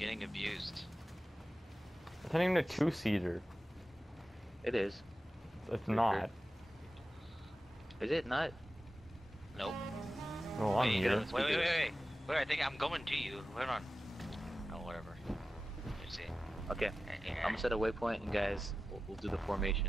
getting abused. It's not even a two-seater. It is. It's For not. Is it not? Nope. Well, I'm wait, here. wait, wait, wait, wait. Wait, I think I'm going to you. Hold on. Oh, whatever. Let's see. Okay. I'm gonna set a waypoint and guys, we'll, we'll do the formation.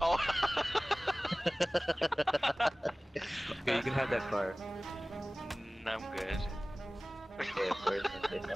Oh. okay, you can have that car. Mm, I'm good. Okay,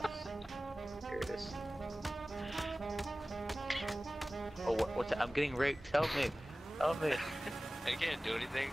what's that? I'm getting raped. Help me. Help me. I can't do anything.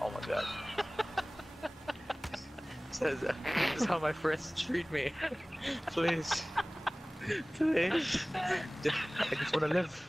Oh my god. Says, uh, this is how my friends treat me. Please. Please. Just, I just wanna live.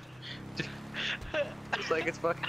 It's like it's fucking.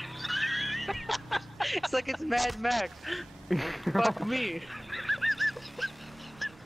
it's like it's Mad Max. Fuck me.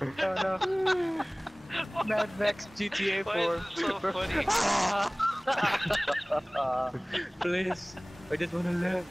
Oh no. Mad Max GTA 4. Why is it so funny? Please. I just wanna live.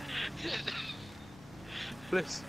Please.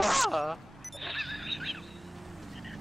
Ah.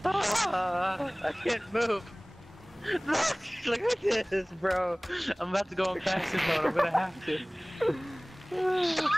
Ah. I can't move. Look, look at this, bro. I'm about to go on passive mode. I'm gonna have to.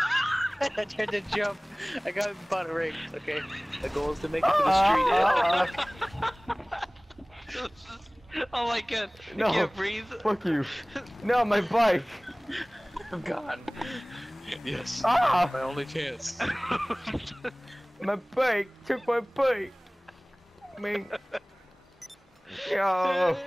I tried to jump. I got butt rigged. Okay. The goal is to make it to the street. Oh my god. No. I can't breathe. Fuck you. No, my bike. I'm gone. Yes. Ah, My only chance. my bike. Took my bike. Me. Yo.